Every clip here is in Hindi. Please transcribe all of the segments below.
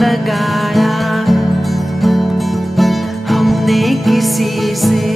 लगाया हमने किसी से।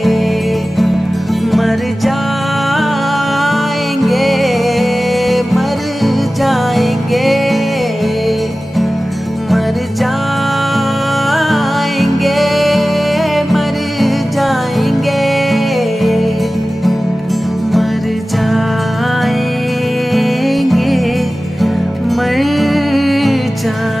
Time.